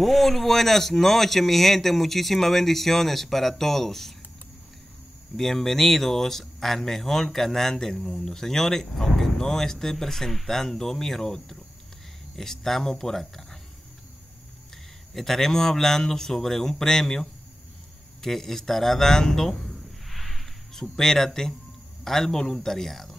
Muy buenas noches, mi gente. Muchísimas bendiciones para todos. Bienvenidos al mejor canal del mundo. Señores, aunque no esté presentando mi rostro, estamos por acá. Estaremos hablando sobre un premio que estará dando Supérate al voluntariado.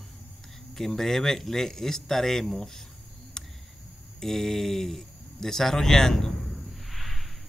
Que en breve le estaremos eh, desarrollando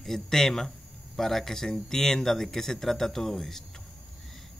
el tema para que se entienda de qué se trata todo esto.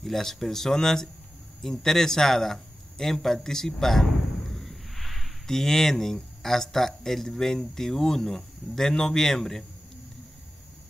Y las personas interesadas en participar tienen hasta el 21 de noviembre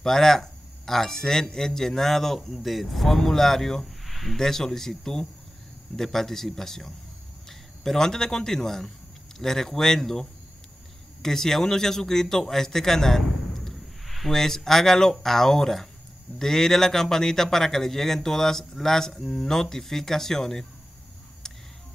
para hacer el llenado del formulario de solicitud de participación. Pero antes de continuar, les recuerdo que si aún no se ha suscrito a este canal, pues hágalo ahora. Dele a la campanita para que le lleguen todas las notificaciones.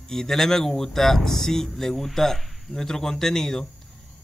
Y dele me gusta si le gusta nuestro contenido,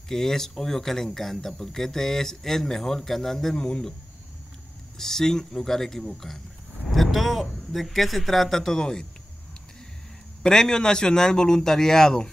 que es obvio que le encanta, porque este es el mejor canal del mundo, sin lugar a equivocarme. De todo, ¿de qué se trata todo esto? Premio Nacional Voluntariado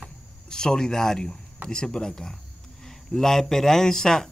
Solidario, dice por acá. La esperanza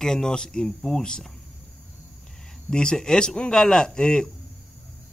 que nos impulsa. Dice, es un, gala, eh,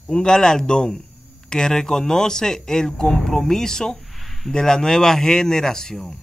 un galardón que reconoce el compromiso de la nueva generación.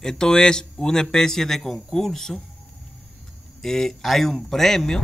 Esto es una especie de concurso. Eh, hay un premio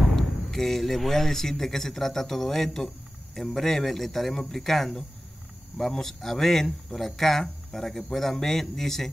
que le voy a decir de qué se trata todo esto. En breve le estaremos explicando. Vamos a ver por acá para que puedan ver. Dice,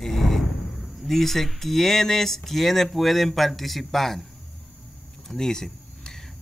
eh, dice quiénes, quiénes pueden participar. Dice,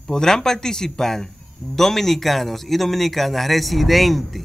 podrán participar dominicanos y dominicanas residentes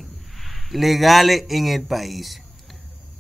legales en el país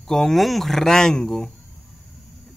con un rango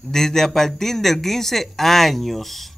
desde a partir de 15 años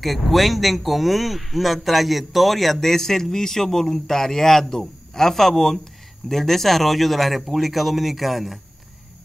que cuenten con una trayectoria de servicio voluntariado a favor del desarrollo de la República Dominicana,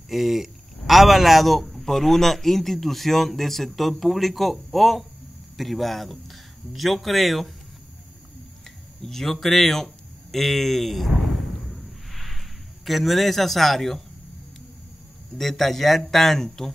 eh, avalado por una institución del sector público o privado. Yo creo, yo creo eh, que no es necesario detallar tanto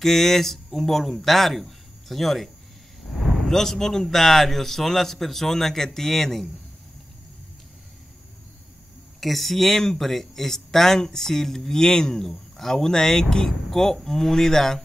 que es un voluntario. Señores, los voluntarios son las personas que tienen, que siempre están sirviendo a una X comunidad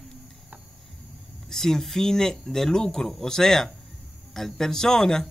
sin fines de lucro. O sea, hay personas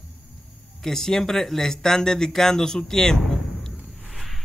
que siempre le están dedicando su tiempo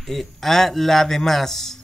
eh, a la demás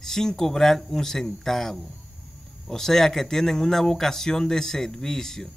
sin cobrar un centavo. O sea que tienen una vocación de servicio.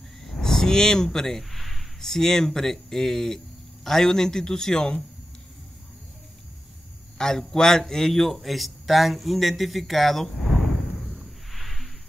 Siempre, siempre eh, hay una institución al cual ellos están identificados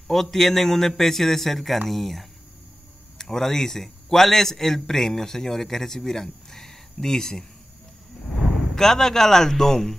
o tienen una especie de cercanía. Ahora dice, ¿cuál es el premio, señores, que recibirán? Dice, cada galardón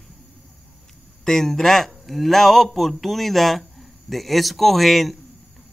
tendrá la oportunidad de escoger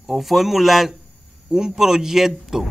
o formular un proyecto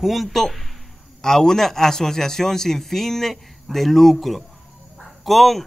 junto a una asociación sin fines de lucro con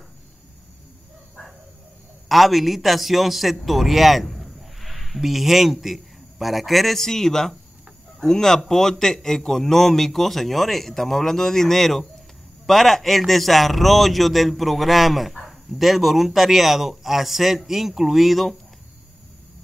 habilitación sectorial vigente para que reciba un aporte económico, señores, estamos hablando de dinero, para el desarrollo del programa del voluntariado a ser incluido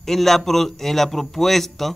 en la, en la propuesta,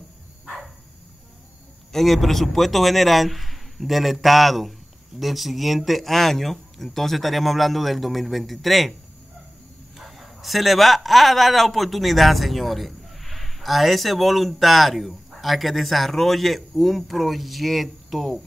en el presupuesto general del Estado del siguiente año, entonces estaríamos hablando del 2023. Se le va a dar la oportunidad, señores, a ese voluntario a que desarrolle un proyecto.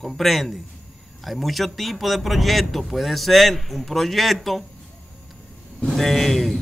¿Comprende? Hay muchos tipos de proyectos. Puede ser un proyecto de...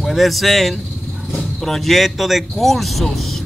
Puede ser proyecto de cursos,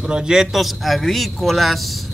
proyectos agrícolas,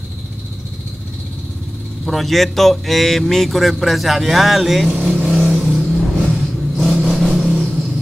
proyectos eh, microempresariales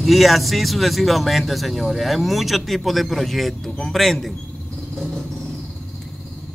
Y así sucesivamente, señores. Hay muchos tipos de proyectos, ¿comprenden?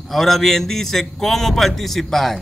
Ahora bien, dice, ¿cómo participar?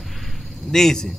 Dice,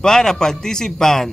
para participar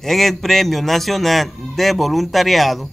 en el Premio Nacional de Voluntariado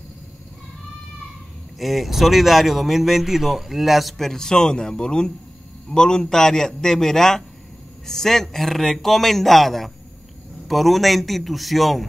eh, Solidario 2022, las personas voluntarias deberán ser recomendadas por una institución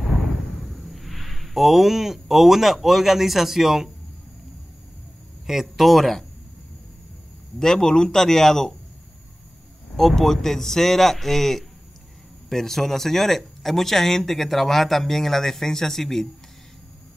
o, un, o una organización gestora de voluntariado o por tercera eh, persona. Señores, hay mucha gente que trabaja también en la defensa civil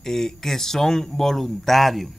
eh, que son voluntarios.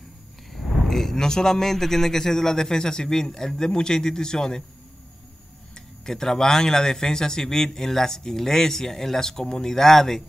Eh, no solamente tiene que ser de la defensa civil, hay de muchas instituciones que trabajan en la defensa civil, en las iglesias, en las comunidades,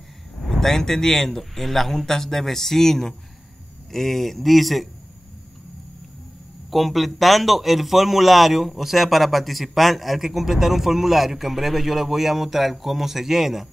¿me están entendiendo? En las juntas de vecinos. dice, completando el formulario, o sea, para participar hay que completar un formulario que en breve yo les voy a mostrar cómo se llena.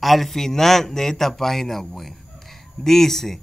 Al final de esta página web dice,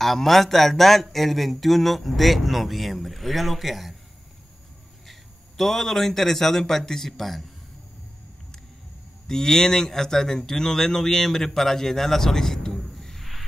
a más tardar el 21 de noviembre. Oigan lo que hay. Todos los interesados en participar tienen hasta el 21 de noviembre para llenar la solicitud.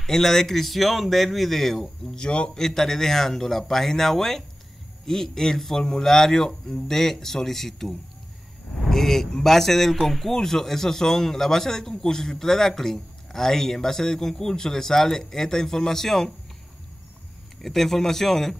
En la descripción del video yo estaré dejando la página web y el formulario de solicitud. Eh, base del concurso, esos son la base del concurso. Si usted da clic ahí, en base del concurso, le sale esta información. Esta información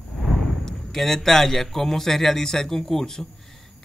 que detalla cómo se realiza el concurso,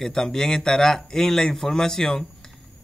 que también estará en la información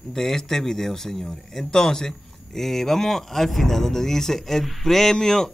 de este video, señores. Entonces, eh, vamos al final, donde dice el premio,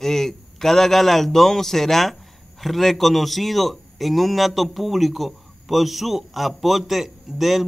cada galardón será reconocido en un acto público por su aporte del,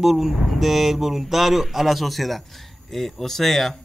del voluntario a la sociedad. Eh, o sea,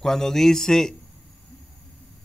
cuando dice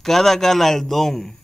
cada galardón,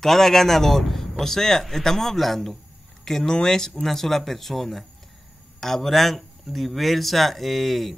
cada ganador, o sea, estamos hablando que no es una sola persona. Habrán diversas, eh,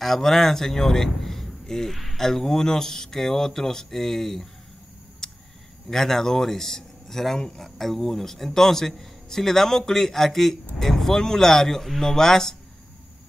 habrán, señores, eh, algunos que otros eh, ganadores. Serán algunos. Entonces, si le damos clic aquí en formulario, nos vas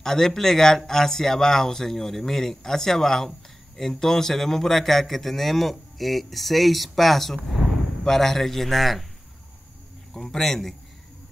a desplegar hacia abajo, señores. Miren, hacia abajo. Entonces, vemos por acá que tenemos eh, seis pasos para rellenar. ¿Comprende?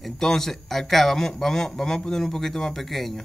Entonces, acá vamos, vamos, vamos a poner un poquito más pequeño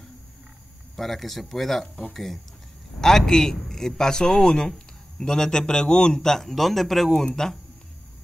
para que se pueda. Ok. Aquí, el paso 1, donde te pregunta, donde pregunta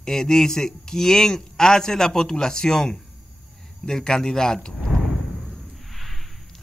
eh, dice, ¿quién hace la postulación del candidato?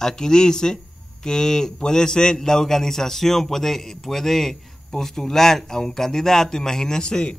Aquí dice que puede ser la organización, puede, puede postular a un candidato. Imagínense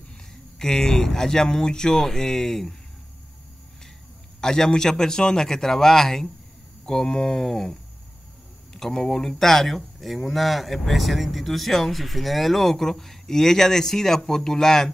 que haya mucho, eh, haya muchas personas que trabajen como, como voluntario en una especie de institución sin fines de lucro y ella decida postular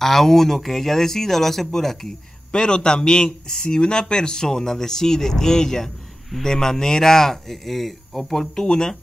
a uno que ella decida, lo hace por aquí. Pero también si una persona decide ella de manera eh, eh, oportuna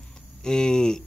eh,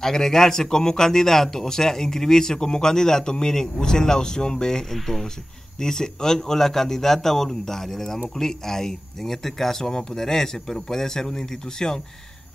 agregarse como candidato, o sea, inscribirse como candidato, miren, usen la opción B entonces. Dice, o, la candidata voluntaria, le damos clic ahí. En este caso vamos a poner ese, pero puede ser una institución.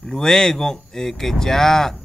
Luego que ya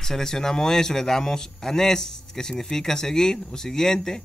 seleccionamos eso, le damos a next, que significa seguir o siguiente,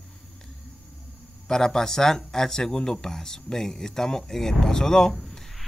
para pasar al segundo paso. Ven, estamos en el paso 2.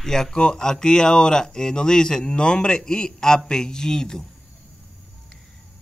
Y aquí ahora eh, nos dice nombre y apellido.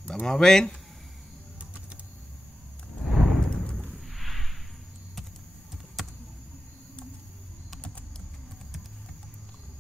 Vamos a ver.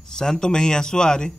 Santo Mejía Suárez.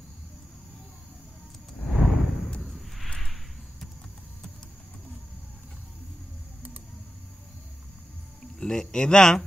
le edad,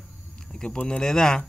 hay que ponerle edad.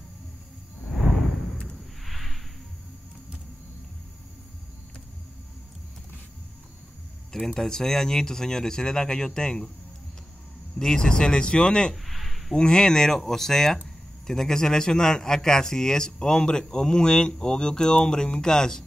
...36 añitos, señores... ...esa es la edad que yo tengo... ...dice seleccione... ...un género... ...o sea... ...tiene que seleccionar acá... ...si es hombre o mujer... ...obvio que hombre en mi caso...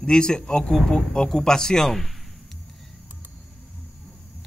dice ocupación.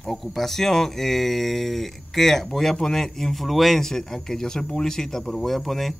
Ocupación, eh, que voy a poner influencer, aunque yo soy publicista, pero voy a poner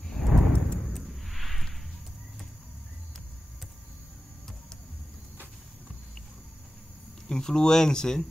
influencer.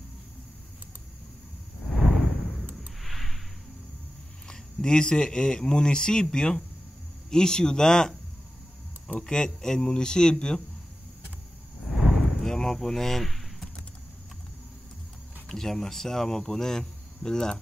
Dice eh, municipio y ciudad. Ok, el municipio. Vamos a poner. Yamasá, vamos a poner. ¿Verdad?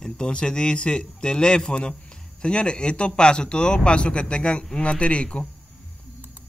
Entonces dice teléfono. Señores, estos pasos, todos los pasos que tengan un asterisco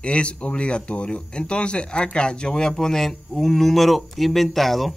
es obligatorio. Entonces acá yo voy a poner un número inventado.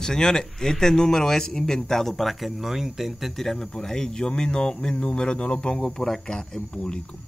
Señores, este número es inventado para que no intenten tirarme por ahí. Yo mi, no, mi número no lo pongo por acá en público.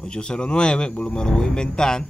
809, me lo voy a inventar.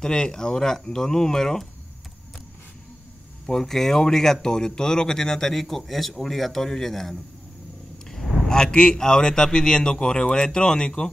3, ahora dos números. Porque es obligatorio. Todo lo que tiene asterisco es obligatorio llenarlo. Aquí ahora está pidiendo correo electrónico.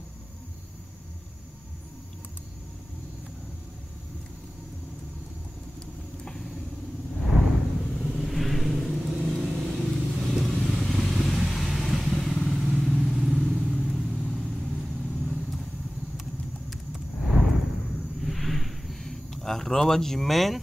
arroba gmail.com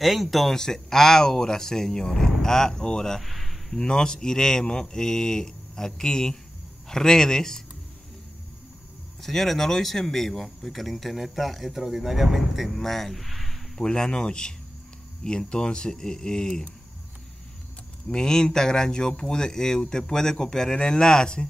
entonces, ahora, señores, ahora nos iremos eh, aquí, redes. Señores, no lo hice en vivo, porque el internet está extraordinariamente mal por la noche. Y entonces, eh, eh, mi Instagram, yo pude, usted puede copiar el enlace,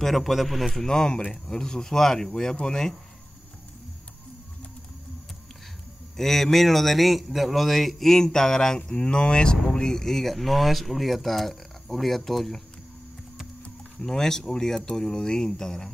pero puede poner su nombre o su usuario. Voy a poner Eh, miren, lo de, lo de Instagram no es, no es obligatorio. No es obligatorio lo de Instagram.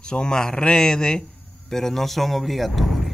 Son más redes, pero no son obligatorias.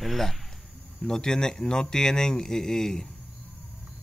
¿Verdad? No, tiene, no tienen... Eh, eh,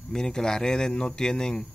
miren que las redes no tienen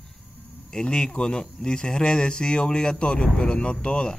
el icono. Dice redes sí obligatorio, pero no todas.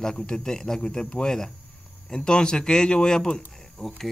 La que usted, la que usted pueda. Entonces, ¿qué yo voy a poner? Ok.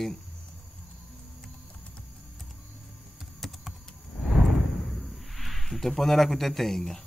Usted pone la que usted tenga.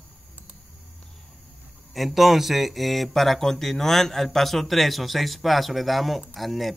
Entonces, eh, para continuar al paso 3, son 6 pasos, le damos a NEP.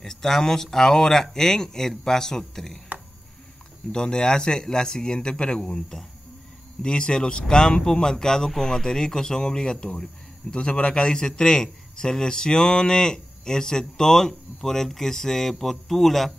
Estamos ahora en el paso 3, donde hace la siguiente pregunta. Dice, los campos marcados con asterisco son obligatorios. Entonces por acá dice 3, seleccione el sector por el que se postula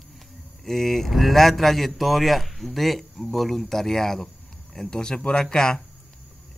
eh, la trayectoria de voluntariado. Entonces por acá,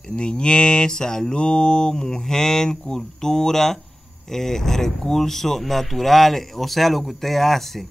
niñez, salud, mujer, cultura, eh, recursos naturales, o sea, lo que usted hace,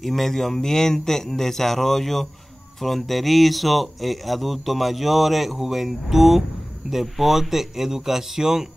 y medio ambiente, desarrollo fronterizo, eh, adultos mayores, juventud, deporte, educación,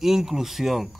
inclusión.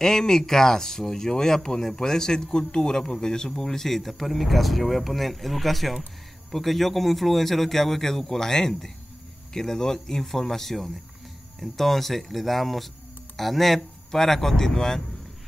En mi caso, yo voy a poner, puede ser cultura porque yo soy publicista, pero en mi caso yo voy a poner educación porque yo como influencer lo que hago es que educo a la gente, que le doy informaciones. Entonces le damos a NET para continuar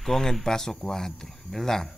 con el paso 4, ¿verdad?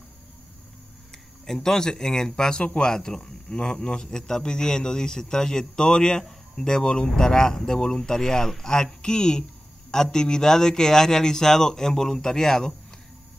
Entonces en el paso 4 nos, nos está pidiendo, dice, trayectoria de, de voluntariado. Aquí actividades que ha realizado en voluntariado.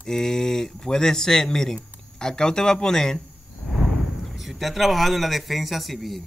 Eh, puede ser, miren, acá usted va a poner, si usted ha trabajado en la defensa civil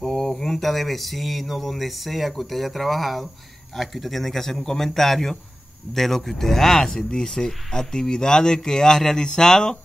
o junta de vecinos, donde sea que usted haya trabajado, aquí usted tiene que hacer un comentario de lo que usted hace. Dice, actividades que ha realizado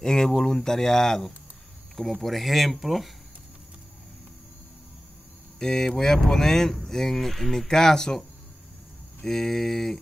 en el voluntariado. Como por ejemplo, eh, voy a poner en mi caso eh,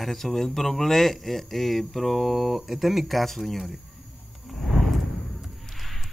a resolver el problema. Eh, eh, pero este es mi caso, señores.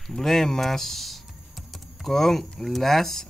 Problemas con las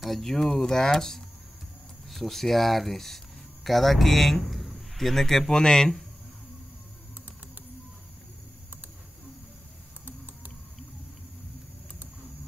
ayudas sociales. Cada quien tiene que poner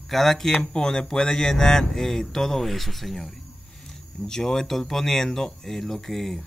cada quien pone puede llenar eh, todo eso señores yo estoy poniendo eh, lo que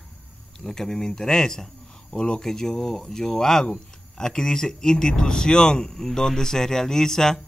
lo que a mí me interesa o lo que yo yo hago aquí dice institución donde se realiza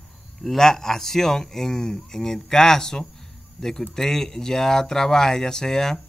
la acción en, en el caso de que usted ya trabaje ya sea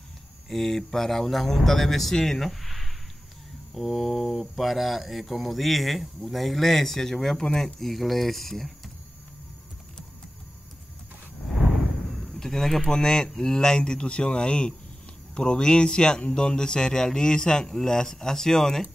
eh, para una junta de vecinos o para como dije una iglesia yo voy a poner iglesia tiene que poner la institución ahí. Provincia donde se realizan las acciones.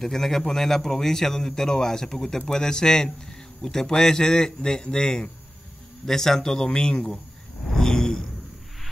Usted tiene que poner la provincia donde usted lo hace, porque usted puede ser, usted puede ser de, de, Santo Domingo y,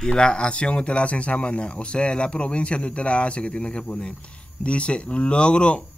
y, la acción usted la hace en Samaná. O sea, la provincia donde usted la hace que tiene que poner. Dice, logro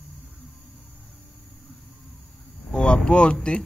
o aporte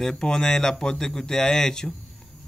usted pone el aporte que usted ha hecho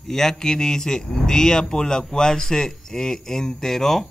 y aquí dice día por la cual se eh, enteró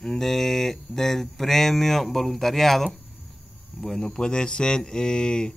de, del premio voluntariado bueno puede ser eh,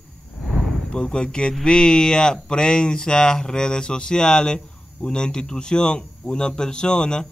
por cualquier vía, prensa, redes sociales, una institución, una persona.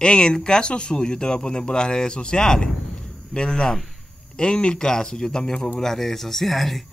En el caso suyo, te va a poner por las redes sociales, ¿verdad? En mi caso, yo también fui por las redes sociales.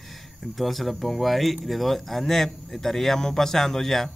Entonces lo pongo ahí le doy a NEP. Estaríamos pasando ya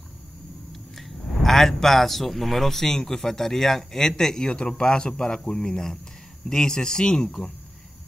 al paso número 5 y faltarían este y otro paso para culminar. Dice 5.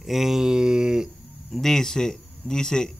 Eh, dice, dice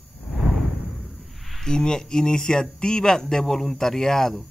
iniciativa de voluntariado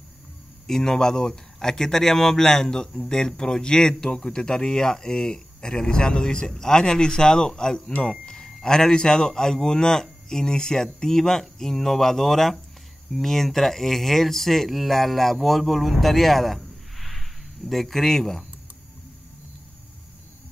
innovador. Aquí estaríamos hablando del proyecto que usted estaría eh, realizando. Dice, ha realizado, no, ha realizado alguna iniciativa innovadora mientras ejerce la labor voluntariada. Describa.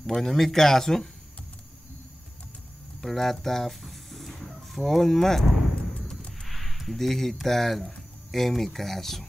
Bueno, en mi caso, plataforma digital en mi caso.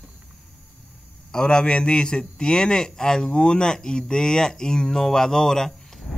Ahora bien, dice, ¿tiene alguna idea innovadora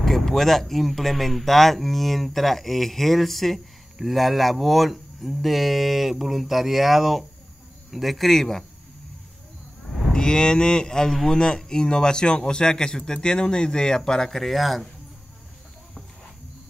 que pueda implementar mientras ejerce la labor de voluntariado de escriba? ¿Tiene alguna innovación? O sea que si usted tiene una idea para crear,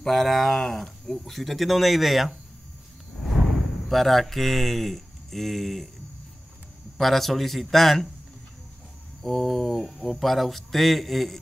para, si usted tiene una idea, para que eh, para solicitar o, para usted eh,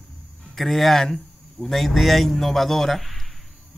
crear una idea innovadora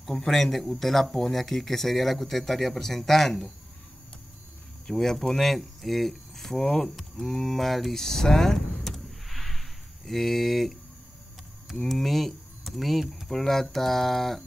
comprende usted la pone aquí que sería la que usted estaría presentando yo voy a poner eh, formalizar mi, mi plataforma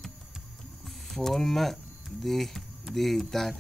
digital.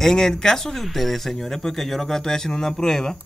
En el caso de ustedes, señores, porque yo lo que estoy haciendo una prueba,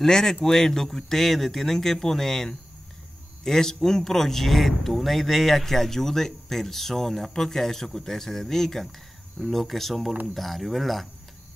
les recuerdo que ustedes tienen que poner es un proyecto, una idea que ayude personas, porque a eso que ustedes se dedican, lo que son voluntarios, ¿verdad?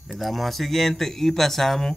Le damos a siguiente y pasamos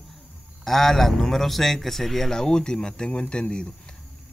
a la número 6, que sería la última, tengo entendido.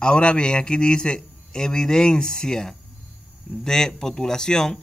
Ahora bien, aquí dice evidencia de postulación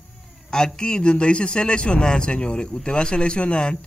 Aquí donde dice seleccionar, señores, usted va a seleccionar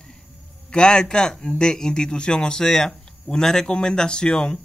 carta de institución, o sea, una recomendación,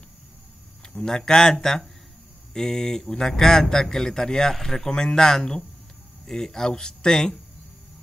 una carta, eh, una carta que le estaría recomendando eh, a usted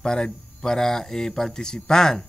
para, para eh, participar,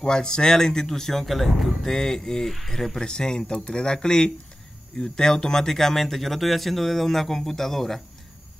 cual sea la institución que, que usted representa. Usted le da clic y usted automáticamente, yo lo estoy haciendo desde una computadora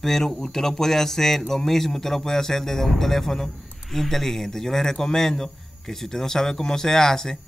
pero usted lo puede hacer lo mismo, usted lo puede hacer desde un teléfono inteligente. Yo les recomiendo que si usted no sabe cómo se hace,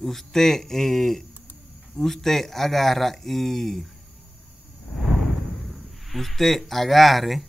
usted, usted agarra y usted agarre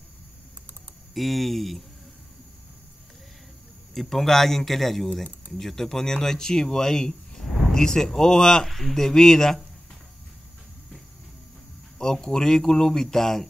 y y ponga a alguien que le ayude. Yo estoy poniendo archivo ahí. Dice hoja de vida o currículum vital.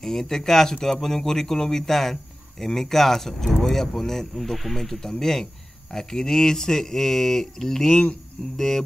En este caso, usted va a poner un currículum vital. En mi caso, yo voy a poner un documento también. Aquí dice eh, link de,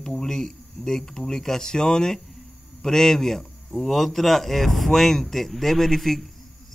de publicaciones previa u otra eh, fuente de,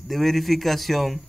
de verificación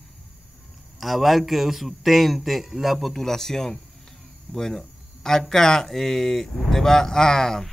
abarque o sustente la postulación. Bueno, acá eh, usted va a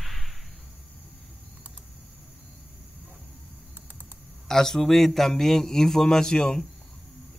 a subir también información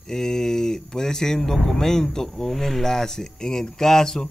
eh, puede ser un documento o un enlace en el caso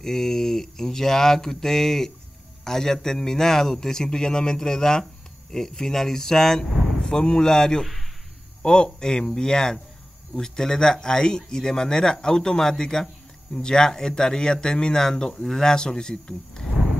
eh, ya que usted haya terminado usted simplemente le da finalizar formulario o enviar usted le da ahí y de manera automática ya estaría terminando la solicitud.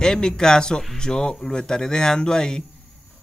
En mi caso yo lo estaré dejando ahí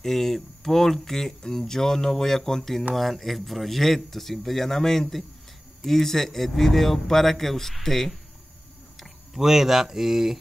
eh, porque yo no voy a continuar el proyecto. Simple y llanamente hice el video para que usted pueda eh,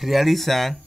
realizar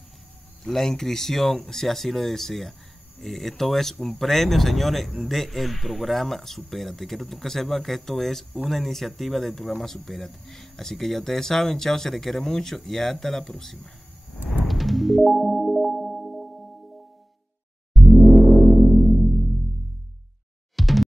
la inscripción si así lo desea. Eh, esto es un premio, señores, del programa Supérate. Quiero que sepan que esto es una iniciativa del programa Supérate. Así que ya ustedes saben, chao, se les quiere mucho y hasta la próxima.